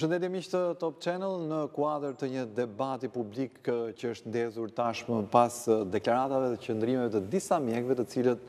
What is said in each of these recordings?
Përshëndetje miq të Top Channel në kuadër të një debati publik që është ndezur tashmë pas deklaratave dhe qëndrimeve të disa mjekëve të cilët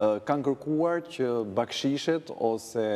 kanë kërkuar që bakshishet ose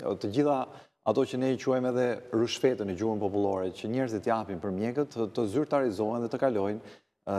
të gjitha ato që ne i quajmë edhe rushfete në gjuhën popullore, që njerëzit japin për mjekët, të zyrtarizohen dhe të kalojnë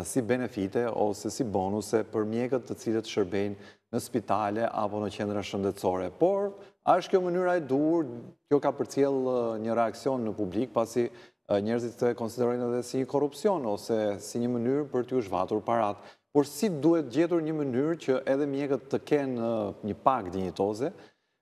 si benefite ose si bonuse për mjekët të cilët shërbejnë në spitale apo në qendra shëndetësore. Por, a është kjo mënyra e duhur? Kjo ka përcjellë një reaksion në publik, pasi njerëzit e konsiderojnë edhe si një korrupsion ose si një mënyrë për t'iu zhvatur paratë. Por si duhet gjetur një mënyrë që edhe mjekët të kenë një pagë dinjitoze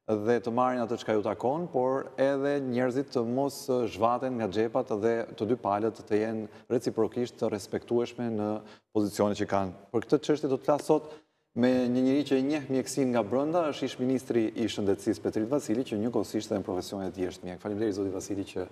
dhe të marrin atë çka iu takon, por edhe njerëzit të mos zhvaten nga xhepat dhe të dy palët të jenë reciprokisht të respektueshme në pozicionet që kanë. Për këtë çështje do të flas sot me një njeri që e njeh mjekësinë nga brenda, është ish-ministri i Shëndetësisë Petrit Vasili, që njëkohësisht dhe në profesionin e tij është mjek. Faleminderit zoti Vasili që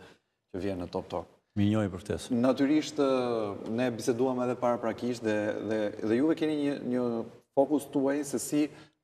që vjen në Top Talk. Falënderoj për ftesën. Natyrisht, ne biseduam edhe paraprakisht dhe, dhe, dhe juve keni një, një fokus tuaj se si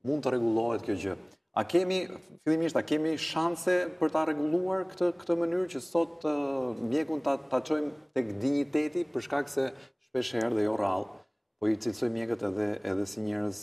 mund të rregullohet kjo gjë. A kemi, fillimisht, a kemi shanse për ta rregulluar këtë, këtë mënyrë që sot uh, mjekun ta, ta çojmë tek dinjiteti për shkak se shpeshherë dhe jo rrallë, Po i cilësojmë mjekët edhe edhe si njerëz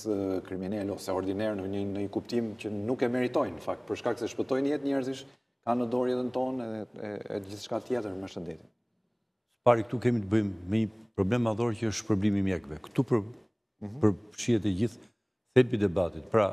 kriminelë ose ordinerë në një në një kuptim që nuk e meritojnë në fakt, për shkak se shpëtojnë jetë njerëzish, kanë në dorë jetën tonë e, e, gjithçka tjetër me shëndetin. Së pari këtu kemi të bëjmë me një problem madhor që është shpërblimi i mjekëve. Këtu për mhm. përfshihet i gjithë thelbi i debatit. Pra,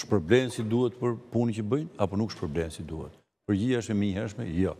shpërblehen si duhet për punën që bëjnë apo nuk shpërblehen si duhet? Përgjigja është e menjëhershme, jo.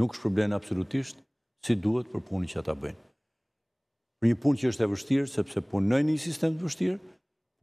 Nuk shpërblehen absolutisht si duhet për punën që ata bëjnë. Për një punë që është e vështirë, sepse punojnë në një sistem të vështirë,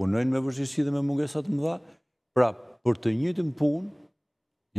punojnë me vështirësi dhe me mungesa të mëdha, pra për të njëjtën punë,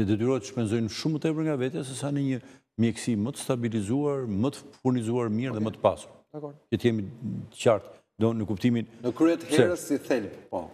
detyrohen të shpenzojnë shumë më tepër nga vetja sesa në një mjekësi më të stabilizuar, më të furnizuar mirë dhe më të pasur. Dakord. Që të jemi të qartë, domethënë në kuptimin në krye të herës si thelb, po.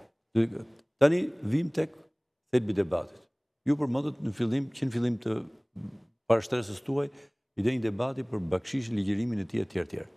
Tani vijmë tek thelbi i debatit. Ju përmendët në fillim, që në fillim të parashtresës tuaj, idenë e një debati për bakshishin, ligjërimin e tij e tjerë e tjerë.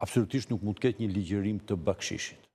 Absolutisht nuk mund të ketë një ligjërim të bakshishit.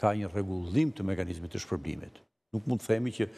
Ka një rregullim të mekanizmit të shpërblimit. Nuk mund të themi që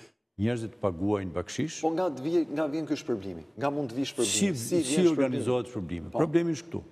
njerëzit paguajnë bakshish. Po nga të vijë, nga vjen ky shpërblimi? Nga mund të vijë shpërblimi? Si, si, si organizohet shpërblimi? Po. Problemi është këtu.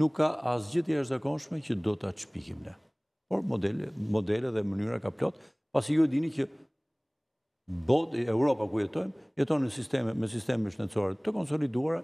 Nuk ka asgjë të jashtëzakonshme që do ta shpikim ne. Por modele, modele dhe mënyra ka plot, pasi ju e dini që bot, Europa ku jetojmë, jeton në sisteme, me sisteme shëndetësore të konsoliduara,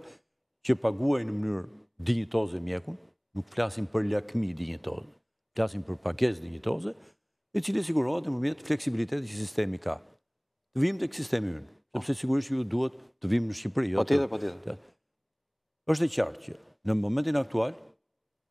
që paguajnë në mënyrë dinjitoze mjekun, nuk flasim për lakmi dinjitoze, flasim për pagesë dinjitoze, i cili sigurohet nëpërmjet fleksibilitetit që sistemi ka. Të vijmë tek sistemi ynë, sepse sigurisht ju duhet të vijmë në Shqipëri. Jo patjetër, patjetër. Është e qartë që në momentin aktual,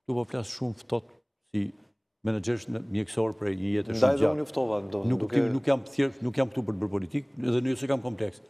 këtu po flas shumë ftohtë si menaxher mjekësor prej një jete shumë gjatë. Ndaj dhe unë ju ftova në do. Nuk jam pëthjerë, nuk jam këtu për të bërë politikë, dhe jo se kam kompleks.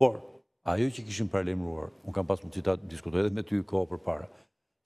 Por, ajo që kishim paralajmëruar, unë kam pas mundësi ta diskutoj edhe me ty kohë përpara,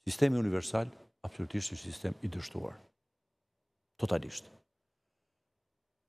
sistemi universal, absolutisht është sistem i dështuar. Totalisht.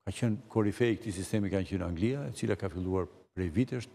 ka qenë korife i këtij sistemi ka qenë Anglia, e cila ka filluar prej vitesh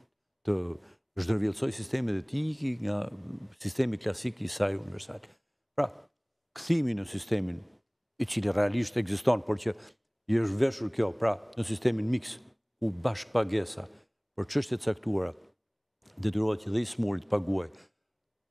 të zhdërvjelltësojë sistemin dhe të iki nga sistemi klasik i saj universal. Pra, kthimi në sistemin i cili realisht ekziston, por që i është veshur kjo, pra në sistemin miks, ku bashkëpagesa për çështje të caktuara, detyrohet që dhe i sëmuri të paguajë,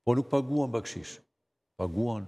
po nuk paguan bakshish, paguan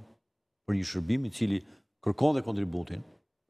për një shërbim i cili kërkon dhe kontributin,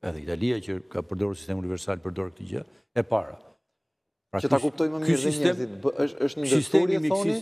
Edhe Italia që ka përdor sistem universal përdor këtë gjë, e para. Pra, që ta kuptojnë mirë dhe njerëzit, është një ndërthurje thoni,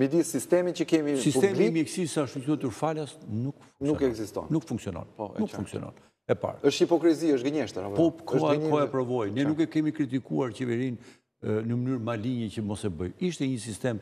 midis sistemit që kemi publik... Sistemi mjekësisë së ashtuquajtur falas nuk funksionon. Nuk ekziston. Nuk funksionon. Po, nuk funksionon. E para, është hipokrizi, është gënjeshtër. Po, koha e provoi. Ne nuk e kemi kritikuar qeverinë në mënyrë malinje që mos e bëj. Ishte një sistem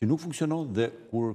që nuk funksionon dhe kur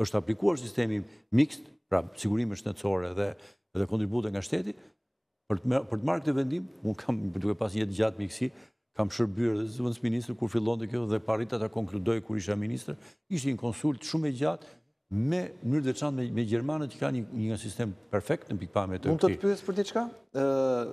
është aplikuar sistemi mikst, pra sigurime shëndetësore dhe, dhe kontribute nga shteti, për të, për të marrë këtë vendim, unë kam, pra duke pas një jetë të gjatë në mjekësi, kam shërbyer dhe zëvendësministër kur fillonte kjo dhe arrita ta konkludoj kur isha ministër, ishte një konsultë shumë e gjatë në mënyrë të veçantë me, me gjermanët që kanë një, një sistem perfekt në pikëpamje të Mund të të pyes për diçka? Ë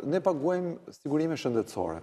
ne paguajmë sigurime shëndetësore.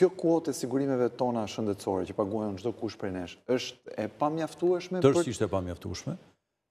Kjo kuotë e sigurimeve tona shëndetësore që paguan çdokush prej nesh, është e pamjaftueshme për. Tërësisht e pamjaftueshme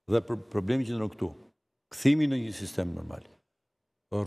dhe problemi qëndron këtu. Kthimi në një sistem normal.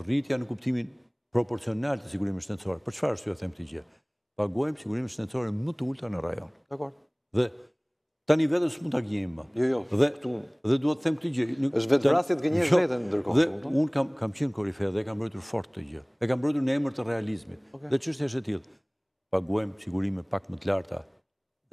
Rritja në kuptimin proporcional të sigurimeve shëndetësore. Për çfarë arsye them këtë gjë? Paguajmë sigurime shëndetësore më të ulta në rajon. Dakord. Dhe Tani veten s'mund ta gënjejmë më. Jo, jo, dhe këtu dhe dua të them këtë gjë. Është vetëvrasje të gënjejmë jo, veten ndërkohë. Dhe un kam kam qenë korife dhe e kam mbrojtur fort këtë gjë. E kam mbrojtur në emër të realizmit. Okay. Dhe çështja është e tillë. Paguajmë sigurime pak më të larta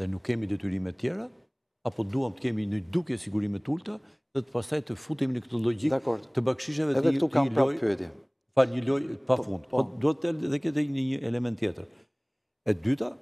dhe nuk kemi detyrime të tjera, apo duam të kemi në dukje sigurime të ulta dhe të pastaj të futemi në këtë logjikë të bakshisheve të një loje. Edhe këtu kam prapë pyetje. Fal një loje pa po, fund. Po, po duhet të edhe këtë një element tjetër. E dyta,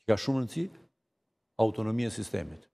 që ka shumë rëndësi, autonomia e sistemit.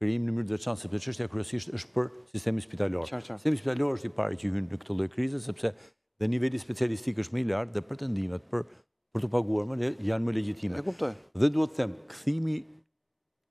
Krijimi në mënyrë të veçantë sepse çështja kryesisht është për sistemin spitalor. Sistemi spitalor është i pari që hyn në këtë lloj krize sepse dhe niveli specialistik është më i lartë dhe pretendimet për për t'u paguar më janë më legjitime. E kuptoj. Dhe duhet të them, kthimi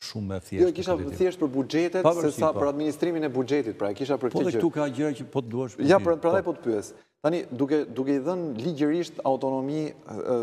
Shumë më thjeshtë. Jo, e kisha thjesht për buxhetet, se sa për po. administrimin e buxhetit, pra e kisha për këtë gjë. Po dhe këtu ka gjëra që po të duash për Ja, pra, pra po. po të pyes. Tani, duke, duke i dhënë ligjërisht autonomi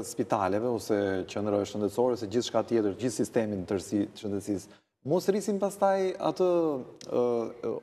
spitaleve, ose qendrave shëndetësore, se gjithçka tjetër, gjithë sistemin tërësi shëndetësisë, mos rrisim pastaj atë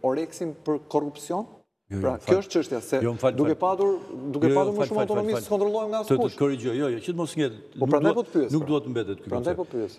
oreksim për korrupsion? Jo, jo, pra, kjo është çështja, se jo, duke patur, duke patur më shumë autonomi, s'kontrollohen nga askush. Të të kërë gjë, jo, jo, që të mos ngelet, po, nuk duhet të mbetet kërë gjë. Pra, po të pyes.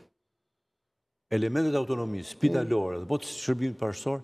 elementet e autonomisë, spitalore dhe po të shërbimit parësor,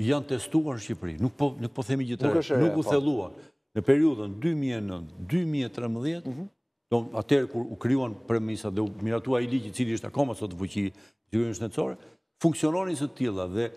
janë testuar në Shqipëri. Nuk po, nuk po themi gjë të re, nuk u po. thelluan. Në periudhën 2009-2013, mhm. do atëherë kur u krijuan premisat dhe u miratua ai ligji i cili është akoma sot në fuqi sigurimet shëndetësore, funksiononin si të tilla dhe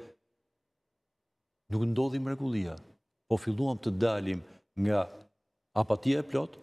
Nuk ndodhi mrekullia. Po filluam të dalim nga apatia e plotë,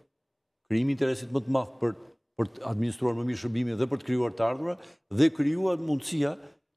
krijimi i interesit më të madh për për të administruar më mirë shërbimin dhe për të krijuar të ardhura dhe krijohet mundësia,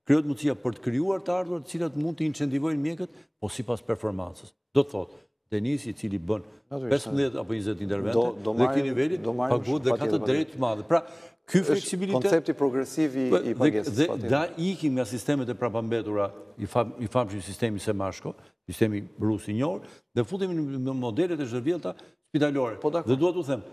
krijohet mundësia për të krijuar të ardhura të cilat mund të incentivojnë mjekët, po sipas performancës. Do të thotë, Denis, i cili bën 15 apo 20 intervente, të këtij niveli, paguhet dhe ka të drejtë të madhe. Pra, ky fleksibilitet... Koncepti progresiv i pagesës. Dhe do ikim nga sistemet e prapambetura, i famshmi sistemi Semashko, sistemi rus i njohur, dhe futemi në modelet e zhdërvjellëta spitalore. Po, dhe duhet të them,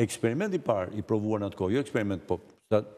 eksperimenti i parë, i provuar në atë kohë, jo eksperiment, po,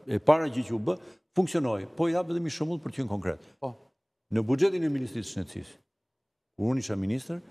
e para gjë që u bë, funksionoi, po, jap edhe një shembull për të qenë konkret. Po. Në buxhetin e Ministrisë së Shëndetësisë, kur unë isha ministër,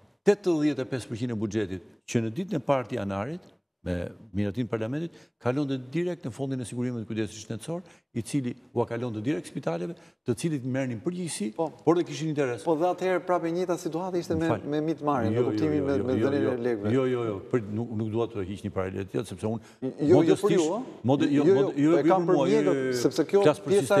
85% e buxhetit që në ditën e parë të janarit me miratimin e parlamentit kalonte direkt në fondin e sigurimeve të kujdesit shëndetësor, i cili ua kalonte direkt spitaleve, të cilët merrnin përgjegjësi, po, por dhe kishin interes. Po dhe atëherë prapë e njëjta situatë ishte me me mitmarrjen, në jo, jo, kuptimin jo, me dhënien e lekëve. Jo, jo, jo, nuk nuk dua të hiqni paralele sepse unë Jo, jo për ju, jo, jo, jo, e kam për mjekët, sepse kjo pjesa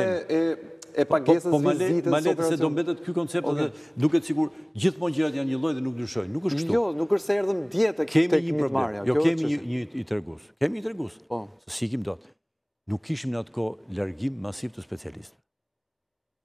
e e po, pagesës po, po, vizitës ose operacionit. se do mbetet ky koncept okay. dhe duket sikur gjithmonë gjërat janë njëlloj dhe nuk ndryshojnë. Nuk është kështu. Jo, nuk është se erdhëm dje që kemi një problem. Jo, kemi një një i tregus. Kemi një tregus. Po. S'i ikim dot. Nuk kishim në atë kohë largim masiv të specialistëve.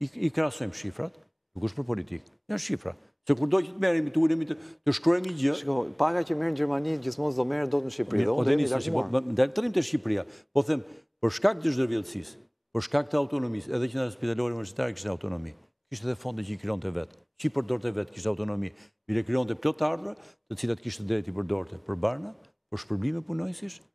i krahasojmë shifrat, nuk është për politikë, janë shifra. Se kur do që të merremi të ulemi të, të shkruajmë një gjë. Shiko, paga që merr në Gjermani gjithmonë s'do e marrësh dot në Shqipëri. Po Denis tashi prandaj të rrimë te Shqipëria. Po them, për shkak të zhdërvjellësisë, për shkak të autonomisë, edhe që qendra spitalore universitare kishte autonomi. Kishte edhe fonde që i krijonte vetë, që i përdorte vetë, kishte autonomi. Mirë, krijonte plot të ardhura, të cilat kishte të drejtë t'i përdorte për barna, për shpërblime punonjësish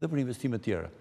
dhe për investime të tjera.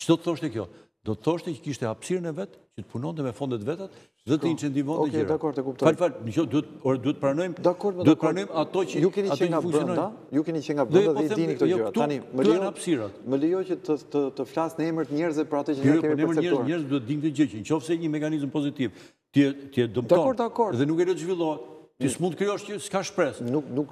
Ç'do të thoshte kjo, do të thoshte që kishte hapësirën e vet, që të punonte me fondet e veta dhe të incentivonte gjëra. Okej, dakord, të kuptoj. Fal, fal, në qoftë, duhet, duhet të pranojmë. Dakord, ne duhet pranojmë ato që ju keni qenë nga brenda, ju keni qenë nga brenda dhe i dini këto gjëra. Tani, më lejo hapësirat. Më lejo që të të të flas në emër të njerëzve për atë që ne kemi perceptuar. Jo, në emër të njerëzve duhet të dinë këtë gjë që nëse një mekanizëm pozitiv Ti e, ti e dëmton. Dakord, dakord. Dhe nuk e lë të zhvillohet. Ti s'mund të krijosh që s'ka shpresë. Nuk nuk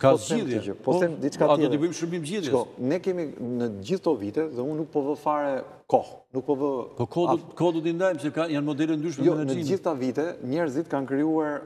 ka po zgjidhje. Gjë, po, po them diçka tjetër. A do t'i bëjmë shërbim zgjidhjes? Shiko, ne kemi në gjithë këto vite dhe unë nuk po vë fare kohë. Nuk po vë Po kohë do kohë do t'i ndajmë se ka janë modele të ndryshme jo, menaxhimi. Jo, në gjithë këta vite njerëzit kanë krijuar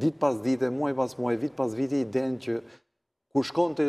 ditë pas dite, muaj pas muaji, vit pas viti idenë që Kur shkon te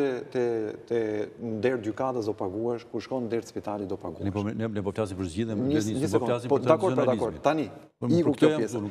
dera e gjykatës do paguash, kur shkon në derë të spitalit do paguash. Po, ne po flasim për zgjidhje, ne po flasim për tradicionalizmi. Tani, iku kjo pjesë.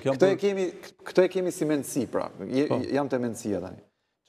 Këtë e kemi si mendësi, pra. Po. Jam te mendësia, tani.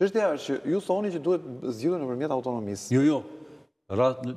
Çështja është që ju thoni që duhet zgjidhje nëpërmjet autonomisë. Jo, jo.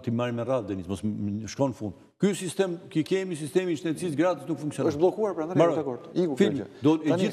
T'i marrim me radhë, Denis, mos shko në fund. Ky sistem, që kemi sistemi i shëndetësisë gratis nuk funksionon. është bllokuar, pra, në rregull, dakord. Iku kjo gjë. Tani,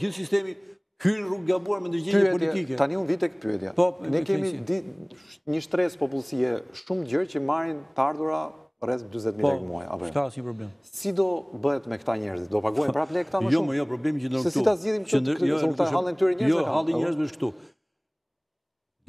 gjithë sistemi, Hyn në rrugë të gabuar me ndërgjegje politike. Tani unë vij te pyetja. Po, po, ne kemi një shtresë popullsie shumë të gjerë që marrin të ardhura rreth 20.000 lekë në muaj. Po, s'ka si problem. Si do bëhet me këta njerëzit? Do paguajnë prap lekë këta më jo, shumë? Jo, më jo, problemi qëndron këtu. Se si ta zgjidhim që të jo, këta hallin e tyre njerëzit? Jo, halli i njerëzve është këtu.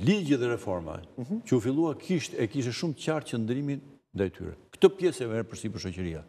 Ligji dhe reforma, mhm. që u fillua kishte, e kishte shumë qartë qëndrimin ndaj tyre. Këtë pjesë e merr përsipër shoqëria.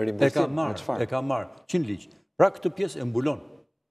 E ka marrë, e ka marrë, që në ligj. Pra këtë pjesë e mbulon.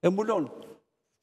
E mbulon.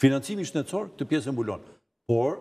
Financimi shëndetësor, këtë pjesë e mbulon. Por,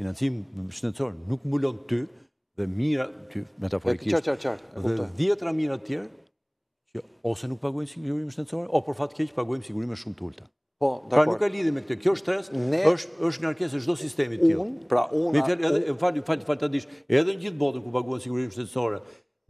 financimi shëndetësor nuk mbulon ty dhe mijëra ty metaforikisht. Qartë, qartë, qartë. Dhe dhjetëra mijëra të tjerë, që ose nuk paguajnë sigurime shëndetësore, o për fat të keq paguajnë sigurime shumë të ulta. Po, dakord. Pra nuk ka lidhje me këtë. Kjo shtresë është është ngarkesë e çdo sistemi të tillë. Unë, pra unë. Me fjalë edhe fal fal fal ta dish, edhe në gjithë botën ku paguhen sigurime shëndetësore,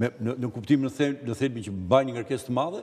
me në, në kuptimin në them, në thelbin që mbajnë një ngarkesë të madhe,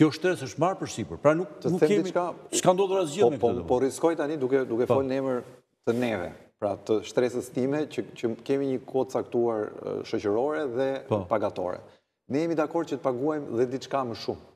kjo shtresë është marrë përsipër. Pra nuk nuk kemi diçka, s'ka ndodhur asgjë po, me po, këtë. Po, po rriskoj tani duke duke po. fol në emër të neve, pra të shtresës time që që kemi një kuotë të caktuar shoqërore dhe po. pagatore. Ne jemi dakord që të paguajmë dhe diçka më shumë.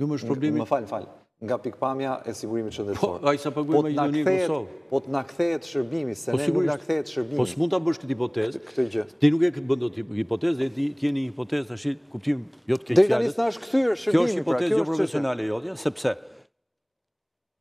Jo më është problemi... Më fal, më fal. Nga pikëpamja e sigurimit shëndetësor. Po, ai sa paguaj po ma gjëni e Kosovë. Po të na kthehet shërbimi, se po ne nuk na kthehet shërbimi. Po s'mund ta bësh këtë hipotezë. Këtë gjë. Ti nuk e këtë bën dot hipotezë, dhe të jetë një hipotezë, ashtë kuptim, jo të keq të fjalës. Dhe ka nëse na është kthyer shërbimi. Kjo është pra, hipotezë jo profesionale, jotja, sepse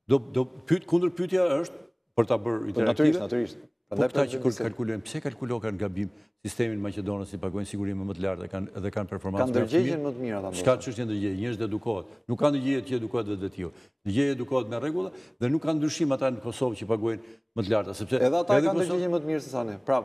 Do, do, pyt, kundërpyetja është për ta bërë po, interaktive. Natyrisht, natyrisht. Po këta që kur kalkulojnë, pse kalkulokan gabim sistemin maqedonasit pagojnë sigurime më të larta kanë dhe kanë performancë kanë ndërgjegjen më të mirë ata. S'ka çështje ndërgjegje, njerëzit edukohen. Nuk ka ndërgjegje që edukohet vetvetiu. Ndërgjegjja edukohet me rregulla dhe nuk kanë ndryshim ata në Kosovë që pagojnë më të larta, sepse edhe ata kanë ndërgjegje më të mirë se sa ne. Pra,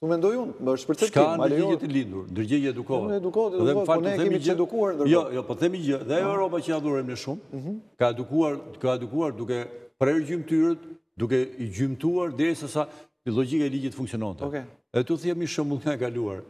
Kështu mendoj unë, më është perceptim. S'ka ndërgjegje të lindur, ndërgjegjja edukohet. Në edukohet, në edukohet, po ne kemi që edukuar në Jo, jo, po them një gjë, dhe Europa që adhurojmë ne shumë, mhm. ka edukuar, ka edukuar duke prerë gjymtyrët, duke i gjymtuar, derisa logika e ligjit funksiononte. E t'ju them një shembull nga e kaluara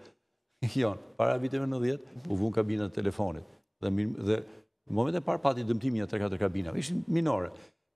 jonë, para viteve nëntëdhjetë, mhm. u vunë kabinat e telefonit. Dhe në momentin e parë pati dëmtime nja 3-4 kabina, ishin minore.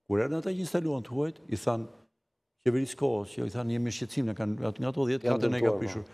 Kur erdhën ata që instaluan të huajt, i thanë, Qeverisë së kohës, që i thanë jemi në shqetësim, na kanë nga ato dhjetë, katër na i kanë prishur.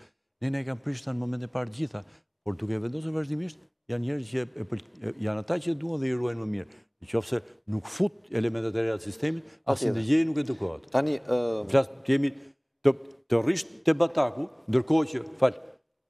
Ne na i kanë prishur në momentin e parë të gjitha, por duke i vendosur vazhdimisht, janë njerëz që janë ata që i duan dhe i ruajnë më mirë. Në qoftë se nuk fut elementet e reja të sistemit, as ndërgjegjja nuk edukohet. Tani, të jemi të rrish te bataku, ndërkohë që, fal,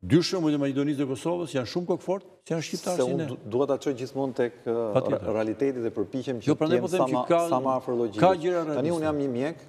Dy shembujt e Maqedonisë dhe Kosovës janë shumë kokëfortë, që janë shqiptarë si ne. Se unë dua ta çoj gjithmonë tek realiteti dhe përpiqem që jo, pra të jem sa më afër logikës. Ka gjëra realiste. Tani unë jam një mjek,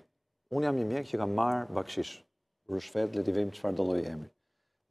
unë jam një mjek që kam marrë bakshish, ryshfet, le t'i vejmë çfarëdo lloj emri.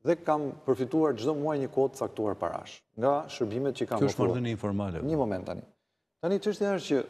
Dhe kam përfituar çdo muaj një kuotë të caktuar parash, nga shërbimet që kam ofruar. Kjo është marrëdhënie informale. Një moment tani. Tani që është që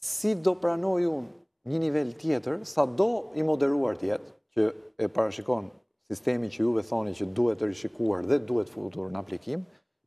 si do pranoj unë një nivel tjetër, sado i moderuar të jetë, që e parashikon sistemi që juve thoni që duhet të rishikuar dhe duhet futur në aplikim,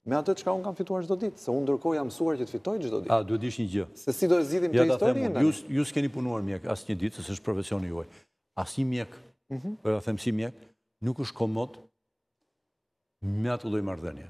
me atë çka unë kam fituar çdo ditë, se unë ndërkohë jam mësuar që të fitoj çdo ditë. A, duhet të dish një gjë. Se si do e zgjidhim këtë historinë ne? Ju s'keni punuar mjek asnjë ditë, se s'është profesioni juaj. Asnjë mjek, por mhm. po e them si mjek, nuk është komod me atë lloj marrëdhënie.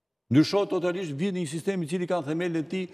Ndryshohet totalisht, vjen një sistem i cili ka në themel të tij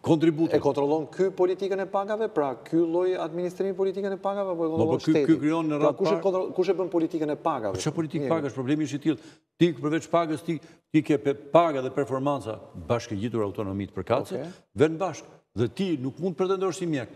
kontributet. E kontrolon ky politikën e pagave, pra ky lloj administrimi politikën e pagave, apo e po, po, kontrolon shteti? Ky krijon në radhë të parë... Kush e bën politikën e pagave? Ç'politikë pagash, problemi është i tillë, Ti përveç pagës ti, ti ke pagë dhe performanca bashkëngjitur autonomitë përkatëse, venë bashkë. Dhe ti nuk mund të pretendosh si mjek,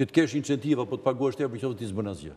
që të kesh incentiva, po të paguhesh tepër që ti s'bën asgjë.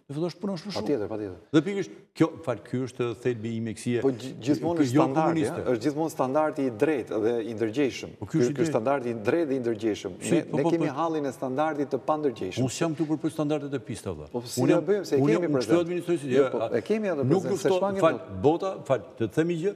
Dhe fillosh punosh shumë shumë. Patjetër, patjetër. Dhe pikërisht kjo, fal, ky është thelbi i mjekësisë. Po gjithmonë është standardi, është gjithmonë standardi i drejtë dhe i ndërgjegjshëm. Po ky është standardi i drejtë dhe i ndërgjegjshëm. Ne po, po, kemi po. hallin e standardit të pandërgjegjshëm. Unë s'jam këtu për për standardet e pista vëlla. Po si ia bëjmë se kemi për këtë administracion. Jo, po e kemi atë për këtë. Nuk lufton, fal, bota, fal, të them një gjë.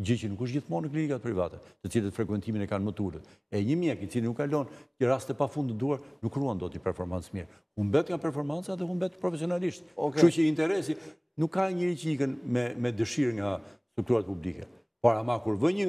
gjë që nuk është gjithmonë në klinikat private, të cilat frekuentimin e kanë më të ulët. E një mjek i cili nuk kalon raste pafund në duar, nuk ruan dot një performancë të mirë. Humbet nga performanca dhe humbet profesionalisht. Okay. Kështu që interesi nuk ka njeri që ikën me me dëshirë nga strukturat publike. Por ama kur vë një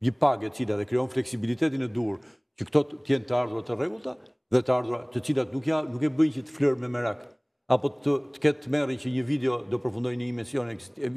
një pagë e cila dhe krijon fleksibilitetin e duhur që këto të jenë të ardhura të rregullta dhe të ardhura të cilat nuk ja nuk e bëjnë që të flerë me merak apo të të ketë tmerrin që një video do përfundojë në një emision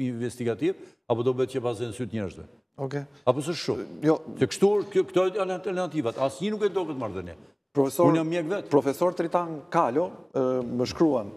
investigativ, apo do bëhet qepaze në sytë e njerëzve. Okej. Apo s'është kështu? Jo. Që kështu, këto janë alternativat. Asnjë nuk e do këtë marrëdhënie. Profesor, Unë jam mjek vetë. Profesor Tritan Kalo më shkruan,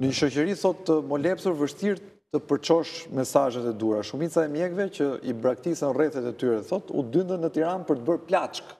në një shoqëri sot të molepsur vështirë të përçosh mesazhet e duhura. Shumica e mjekëve që i braktisën rrethet e tyre thotë u dyndën në Tiranë për të bërë plaçkë.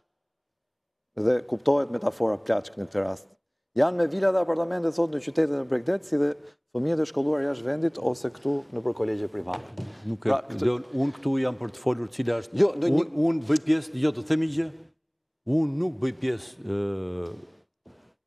Dhe kuptohet metafora plaçkë në këtë rast. Janë me vila dhe apartamente thotë në qytetet e bregdet si dhe fëmijët e shkolluar jashtë vendit ose këtu nëpër kolegje private. Nuk e pra, këtë... unë këtu jam për të folur cila është. Jo, në një... unë bëj pjesë, jo të themi gjë. Unë nuk bëj pjesë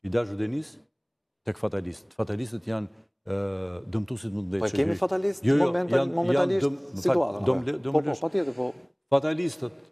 i dashur Denis tek fatalistët. Fatalistët janë dëmtusit më të mëdhenj. Po kemi fatalist jo, jo, momentalisht situata. Po, po, po. Fatalistët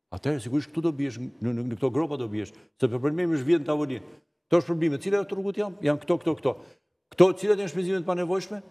Atëherë sigurisht këtu do biesh në në këto gropa do biesh, sepse për mua është vjen në tavolinë. Ky është problemi, cilat ato rrugët janë? Janë këto, këto, këto. Këto cilat janë shpenzimet e panevojshme?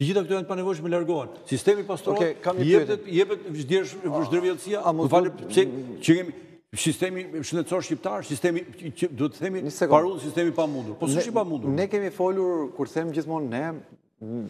Të gjitha këto janë të panevojshme largohen. Sistemi pastrohet, okay, kam jepet, jepet vëzhdirësh vëzhdrëvjellësia, ah, më fal pse që kemi sistemi shëndetësor shqiptar, sistemi që do të themi parullë sistemi i pamundur. Po s'është i pamundur. Ne kemi folur kur them gjithmonë ne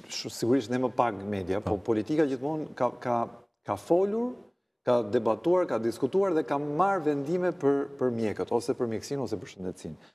sigurisht ne më pak media, po, po. politika gjithmonë ka ka ka folur ka debatuar, ka diskutuar dhe ka marrë vendime për, për mjekët, ose për mjekësinë, ose për shëndetësinë.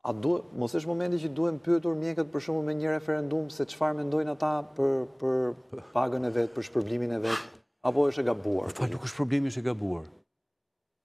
A du, mos është momenti që duhen pyetur mjekët për shembull me një referendum se çfarë mendojnë ata për, për pagën e vet, për shpërblimin e vet, apo është e gabuar? Fal, nuk është problemi është e gabuar.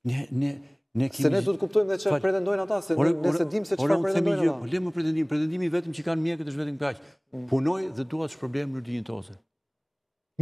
Ne, ne, ne kemi... Se ne duhet të kuptojmë dhe çfarë pretendojnë ata, se ore, ne s'e dimë se çfarë pretendojnë jo, ata. Ore, le më pretendim, pretendimi i vetëm që kanë mjekët është vetëm kaq. Mm. Punoj dhe dua të shpërblehem në dinjitoze.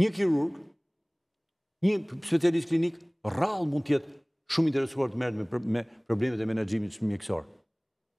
Një kirurg, një specialist klinik, rrallë mund të jetë shumë i interesuar të merret me, me problemet e menaxhimit mjekësor.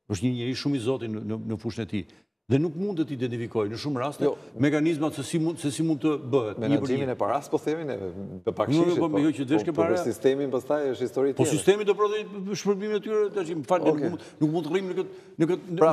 është një njeri shumë i zoti në, në fushën e tij. Dhe nuk mund t'i identifikojë në shumë raste jo, mekanizmat se si mund, se si mund të bëhet. Menaxhimin e parasë, po themi e bakshishit, po, po, jo, që po, po, për sistemin pastaj është histori po, tjetër. Po sistemi të prodhojë shpërblimin e tyre, të që më fal, nuk mund të rrimë në këtë, Pra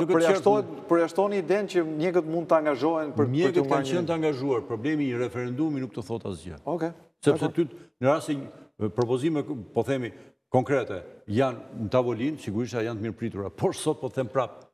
përjashtoni idenë që mjekët mund të angazhohen për të marrë një... Mjekët kanë qenë të angazhuar, problemi i referendumi nuk të thotë asgjë. Oke. Sepse ty, në rast se propozime, po themi, konkrete, janë në tavolinë, sigurisht që janë të mirëpritura, por sot po them prapë,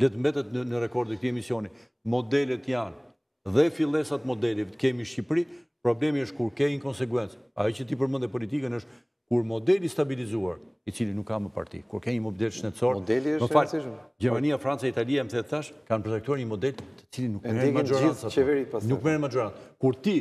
le të mbetet në rekord e këtij emisioni, modelet janë, dhe fillesat modelit i kemi në Shqipëri, problemi është kur ke inkonsekuencë. Ajo që ti përmende politikën është kur modeli i stabilizuar, i cili nuk ka më parti, kur ke një model shëndetësor, më fal, Gjermania, Franca, Italia, më thetë tash, kanë përcaktuar një model te i cili nuk merren maxhorancat. Nuk merren maxhorancat. Kur ti,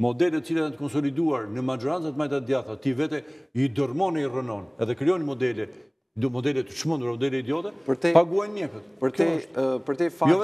modelet të cilat janë të konsoliduara në maxhorancat majta djathta, ti vete i dërrmon e i rrënon, edhe krijon modele Do modele të çmendura, modele idiote, paguajnë mjekët. Përtej jo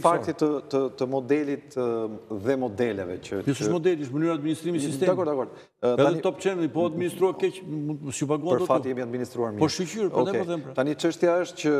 faktit të modelit dhe modeleve që... Një s'është model, është mënyrë administrimi sistemi. Dakord, dakord. Edhe top channel, po u administrua keq, s'ju paguan dot... Për fat jemi administruar mirë. Po shyqyr, për ne për dhe më pra. Tani çështja është që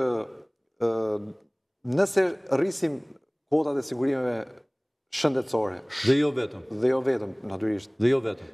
nëse rrisim kuotat e sigurimeve shëndetësore. Dhe jo vetëm. Dhe jo vetëm, natyrisht. Dhe jo vetëm.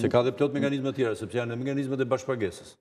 Se ka dhe plot mekanizma të tjera, sepse janë dhe mekanizmat e bashkëpagesës.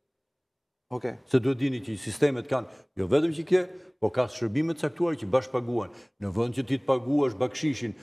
Okej. Se duhet ta dini që sistemet kanë, jo vetëm që ke, po ka shërbime të caktuara që bashkëpaguan. Në vend që ti të paguash bakshishin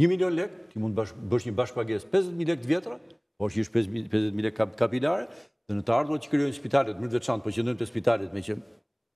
1 milion lek, ti mund të bësh një bashkëpagesë 50.000 lek të vjetra, por që është 50.000 lek kapilare, dhe në të ardhurat që krijojnë spitalet, në të veçantë, po qëndrojmë te spitalet, meqë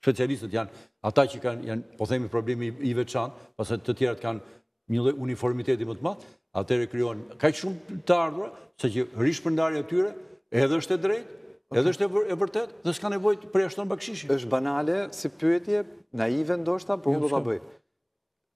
Specialistët janë ata që kanë, janë, po themi, problemi i veçantë, pastaj të tjerat kanë një lloj uniformiteti më të madh, atëherë krijohen kaq shumë të ardhura, saqë rishpërndarja e tyre, edhe është e drejtë, edhe është e vërtetë, dhe s'ka nevojë, përjashton bakshishin. është banale, si pyetje, naive ndoshta, por unë do ta bëj.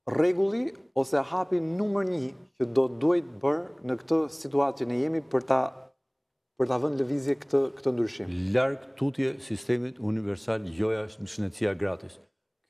Rregulli, ose hapi numër një, që do të duhej bërë në këtë situatë që ne jemi për ta për ta vënë në lëvizje këtë këtë ndryshim. Larg tutje sistemit universal gjoja shëndetësia gratis.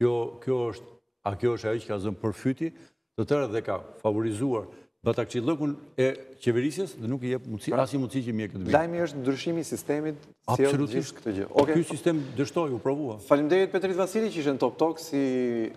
Kjo kjo është a kjo është ajo që ka zënë për fyti të tërë dhe ka favorizuar batakçillëkun e qeverisjes dhe nuk i jep mundësi pra, asnjë mundësi që mjekët të vijnë. Lajmi është ndryshimi i sistemit që e zgjidh këtë gjë. Po, okay. Ky sistem dështoi, u provua. Faleminderit Petrit Vasili që ishe në Top Talk si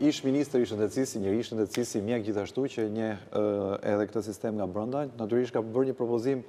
ish ministër i shëndetësisë, si njeri i shëndetësisë, si mjek gjithashtu që njeh edhe këtë sistem nga brenda. Natyrisht ka bërë një propozim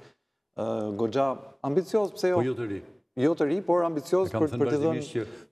Goxha, ambicioz pëse jo? Po jo të ri. Jo të ri, por ambicioz për të dhënë për t'i dhënë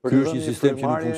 fund një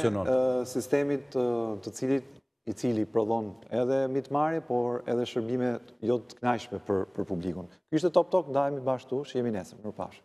sistemi të cilit i cili prodhon edhe mitmarrje, por edhe shërbime jo të kënaqshme për publikun. Ky ishte Top Talk, ndahemi bashkë këtu, shihemi nesër, mirupafshim.